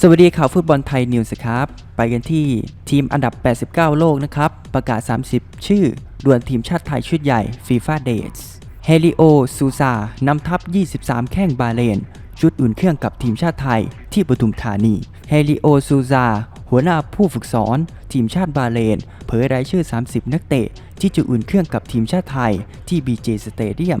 สวัสดีข่าวฟุตบอลไทยนิวส์ครับ ไปกันที่ทีมอันดับ 89 โลกนะครับ ประกาศ 30 ชื่อดวลทีมชาติไทยชุดใหญ่ FIFA Dates เฮลิโอซูซานำทัพ 23 แข้งบาเลน ชุดอุ่นเครื่องกับทีมชาติไทยที่ปทุมธานีเฮลิโอซูซาหัวหน้าผู้ฝึกสอนทีมชาติบาเลน เผยรายชื่อ 30 นักเตะ ที่จะอุ่นเครื่องกับทีมชาติไทยที่ BJ Stadium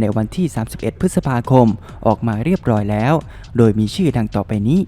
ในวันที่ 31 พฤษภาคม ออกมาเรียบร้อยแล้ว โดยมีชื่อดังต่อไปนี้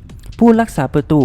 ผู้รักษาประตู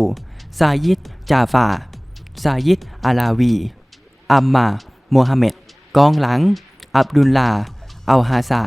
ซายิดจาฟา ซายิดอาลาวี อัมมาโมฮัมเหม็ด กองหลัง อับดุลลา อัลฮาซา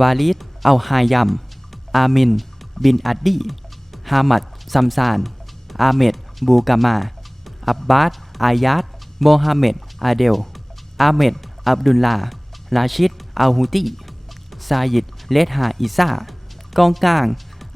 วาลิด อัลฮายัม อามิน บินอัดดี ฮามัด ซัมซาน อาเมด บูกามา อับบาสอายัดโมฮัมเหม็ด อาเดล อาเมด อับดุลลา ราชิด อัลฮูตีซายิด เลดฮาอิซากองกลาง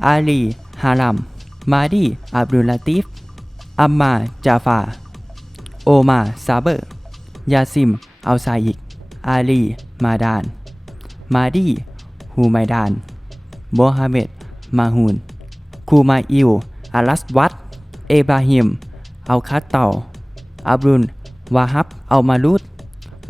อาลี ฮารัม มาดีอับดุลลาติฟ อัมมาจาฟา โอมาซาเบอร์ ยาซิม อัลซายิก อาลี มาดาน มาดีฮูไมดานโมฮัมเหม็ด มาฮูน คูมาอิลอาลัสวัต เอบราฮิม อัลคัตเตาอับดุล วาฮับ อัลมาลูด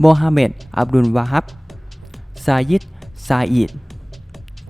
โมฮัมเหม็ด อับดุล วาฮับ ซายิด ซาอิด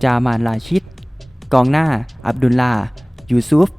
จามานราชิด กองหน้า อับดุลลา ยูซุฟ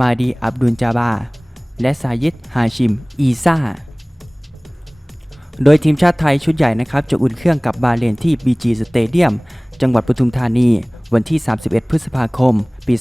มาดีอับดุลจาบา และซายิดฮาชิม อีซาโดยทีมชาติไทยชุดใหญ่นะครับจะอุ่นเครื่องกับบาเลนที่ BG Stadium จังหวัดปทุมธานี วันที่ 31 พฤษภาคม ปี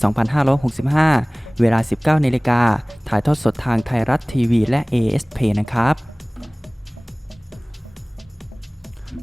2565 เวลา 19นาฬิกา ถ่ายทอดสดทางไทยรัฐทีวีและ ASP นะครับ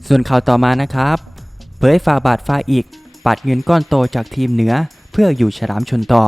ส่วนข่าวต่อมานะครับ เผยฝ่าบาทฟ้าอีก ปัดเงินก้อนโตจากทีมเหนือ เพื่ออยู่ฉลามชนต่อ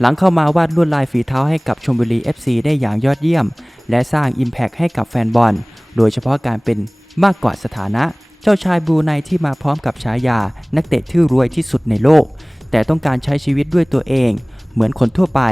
หลังเข้ามาวาดลวดลายฝีเท้าให้กับชมบุรี FC ได้อย่างยอดเยี่ยม และสร้าง Impact ให้กับแฟนบอล โดยเฉพาะการเป็นมากกว่าสถานะ เจ้าชายบูไนที่มาพร้อมกับฉายา นักเตะที่รวยที่สุดในโลก แต่ต้องการใช้ชีวิตด้วยตัวเอง เหมือนคนทั่วไป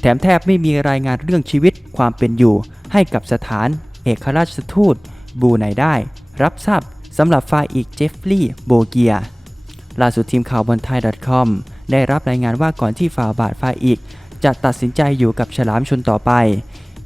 แถมแทบไม่มีรายงานเรื่องชีวิตความเป็นอยู่ ให้กับสถานเอกราชทูตบูไนได้ รับทราบสำหรับฝ่ายอีกเจฟฟรีย์โบเกียล่าสุดทีมข่าวบอลไทย .com ได้รับรายงานว่าก่อนที่ฝ่าบาทฝ่ายอีก จะตัดสินใจอยู่กับฉลามชนต่อไป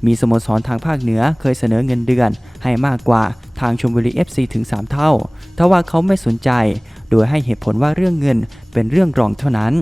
มีสโมสรทางภาคเหนือเคยเสนอเงินเดือน ให้มากกว่าทางชมบุรี FC ถึง 3 เท่าทว่าเขาไม่สนใจ โดยให้เหตุผลว่าเรื่องเงินเป็นเรื่องรองเท่านั้น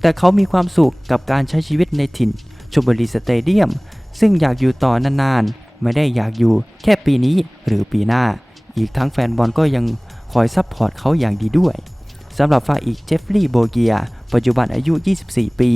แต่เขามีความสุขกับการใช้ชีวิตในถิ่นชมบุรีสเตเดียม ซึ่งอยากอยู่ต่อนานๆ ไม่ได้อยากอยู่แค่ปีนี้หรือปีหน้า อีกทั้งแฟนบอลก็ยังคอยซัพพอร์ตเขาอย่างดีด้วยสำหรับฝ่ายอีกเจฟฟรีย์โบเกีย ปัจจุบันอายุ 24 ปี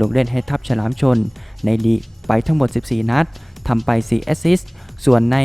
ลงเล่นให้ทัพฉลามชน ในลีกไปทั้งหมด 14 นัดทำไป 4 แอสซิสต์ ส่วนใน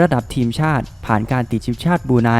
ระดับทีมชาติ ผ่านการติดทีมชาติบูไน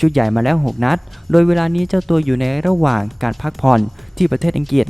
ชุดใหญ่มาแล้ว 6 นัด โดยเวลานี้เจ้าตัวอยู่ในระหว่างการพักผ่อนที่ประเทศอังกฤษ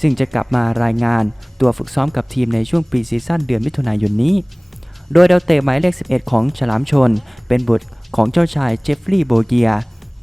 ซึ่งจะกลับมารายงานตัวฝึกซ้อมกับทีมในช่วงปีซีซั่นเดือนมิถุนายนนี้ โดยดาวเตะหมายเลข 11 ของฉลามชน เป็นบุตรของเจ้าชายเจฟฟรีย์โบเกีย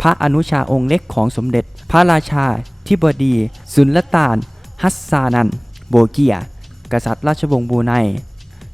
พระอนุชาองค์เล็กของสมเด็จ พระราชาธิบดี สุลต่าน ฮัสซานัน โบเกีย กษัตริย์ราชวงศ์บูไน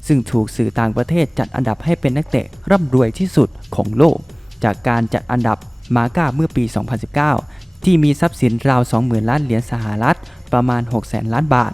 ซึ่งถูกสื่อต่างประเทศจัดอันดับให้เป็นนักเตะร่ำรวยที่สุดของโลก จากการจัดอันดับมาก้าเมื่อปี 2019 ที่มีทรัพย์สินราว 20,000 ล้านเหรียญสหรัฐประมาณ 600,000 ล้านบาท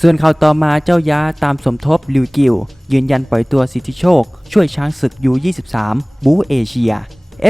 ส่วนข่าวต่อมาเจ้ายาตามสมทบลิวกิว ยืนยันปล่อยตัวสิทธิโชค ช่วยช้างศึกยู23 บูเอเชีย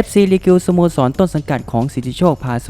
FC ลิกิวสโมสรต้นสังกัดของสิทธิโชคพาโส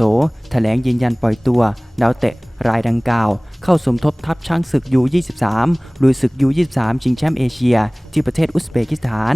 แถลงยืนยันปล่อยตัวดาวเตะรายดังกล่าว เข้าสมทบทัพช้างศึกยู23ลุยศึกยู23ชิงแชมป์เอเชีย ที่ประเทศอุซเบกิสถาน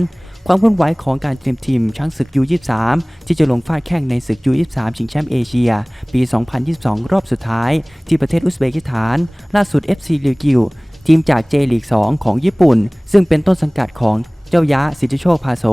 ความเคลื่อนไหวของการเตรียมทีมช้างศึกยู23ที่จะลงฟาดแข่งในศึกยู23ชิงแชมป์เอเชีย ปี 2022 รอบสุดท้าย ที่ประเทศอุซเบกิสถาน ล่าสุด FC ลิกิวทีมจากเจลีก 2 ของญี่ปุ่น ซึ่งเป็นต้นสังกัดของเจ้ายะสิทธิโชคพาโส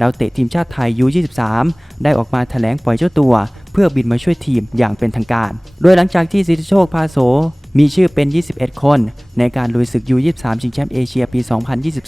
ดาวเตะทีมชาติไทยยู23ได้ออกมาแถลงปล่อยเจ้าตัว เพื่อบินมาช่วยทีมอย่างเป็นทางการ โดยหลังจากที่สิทธิโชคพาโสมีชื่อเป็น 21 คน ในการลุยศึกยู23ชิงแชมป์เอเชียปี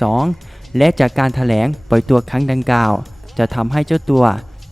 2022 และจากการแถลงปล่อยตัวครั้งดังกล่าว จะทำให้เจ้าตัว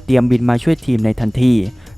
เตรียมบินมาช่วยทีมในทันที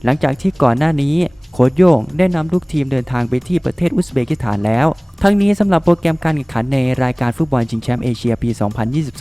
หลังจากที่ก่อนหน้านี้ โค้ชโย่งได้นำลูกทีมเดินทางไปที่ประเทศอุซเบกิสถานแล้ว ทั้งนี้สำหรับโปรแกรมการแข่งขันในรายการฟุตบอลชิงแชมป์เอเชียปี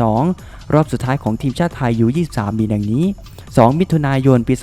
2022 รอบสุดท้ายของทีมชาติไทยอยู่ 23 มีดังนี้ 2 มิถุนายนปี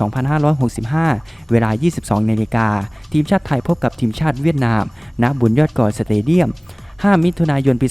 2565 เวลา 22นาฬิกาทีมชาติไทยพบกับทีมชาติเวียดนาม ณ บุญยอดก่อสเตเดียม5 มิถุนายน ปี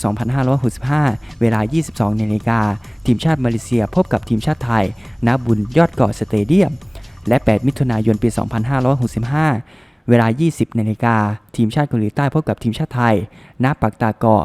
2565 เวลา 22นาฬิกาทีมชาติมาเลเซียพบกับทีมชาติไทย ณ บุญยอดก่อสเตเดียม และ 8 มิถุนายนปี 2565 เวลา 20นาฬิกาทีมชาติเกาหลีใต้พบกับทีมชาติไทย ณ ปักตากอ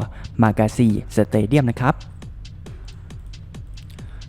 มากาซีสเตเดียมนะครับ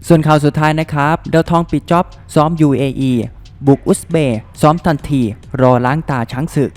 ส่วนข่าวสุดท้ายนะครับเดลทองปิดจ็อบซ้อม UAE บุกอุซเบย์ซ้อมทันที รอล้างตาช้างศึก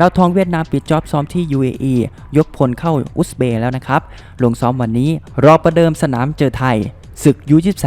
ดาวทองเวียดนามปิดจ็อบซ้อมที่ UAE ยกพลเข้าอุซเบย์แล้วนะครับ ลงซ้อมวันนี้รอประเดิมสนามเจอไทย ศึก U23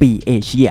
ปีเอเชีย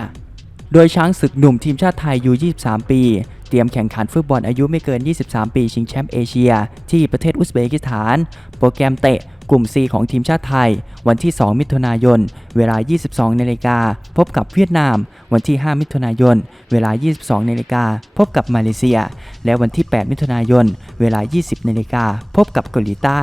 โดยช้างศึกหนุ่มทีมชาติไทยอยู่23 ปี เตรียมแข่งขันฟุตบอลอายุไม่เกิน 23 ปี ชิงแชมป์เอเชีย ที่ประเทศอุซเบกิสถาน โปรแกรมเตะกลุ่ม C ของทีมชาติไทย วันที่ 2 มิถุนายน เวลา 22 นาฬิกา พบกับเวียดนาม วันที่ 5 มิถุนายน เวลา 22 นาฬิกา พบกับมาเลเซีย และวันที่ 8 มิถุนายน เวลา 20 นาฬิกา พบกับเกาหลีใต้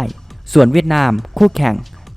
ส่วนเวียดนาม คู่แข่ง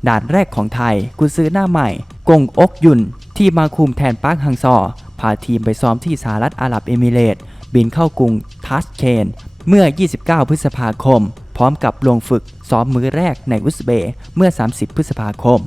ด่านแรกของไทย กุนซือหน้าใหม่ กงอกยุน ที่มาคุมแทนปาร์คฮังซอ พาทีมไปซ้อมที่สหรัฐอาหรับเอมิเรตส์บินเข้ากรุงทัสเคนเมื่อ 29 พฤษภาคม พร้อมกับลงฝึกซ้อมมือแรกในอุซเบย์เมื่อ 30 พฤษภาคม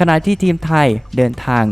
ขณะที่ทีมไทยเดินทาง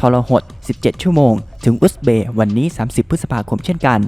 ทรหด 17 ชั่วโมง ถึงอุซเบย์วันนี้ 30 พฤษภาคมเช่นกัน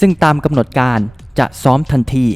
ซึ่งตามกำหนดการจะซ้อมทันที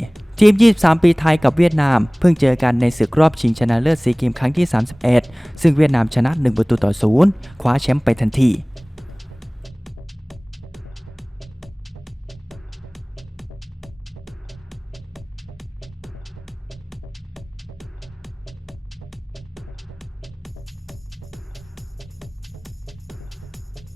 ทีม 23 ปีไทยกับเวียดนาม เพิ่งเจอกันในศึกรอบชิงชนะเลิศซีเกมครั้งที่ 31 ซึ่งเวียดนามชนะ 1 ประตูต่อ 0 คว้าแชมป์ไปทันที